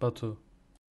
Batu.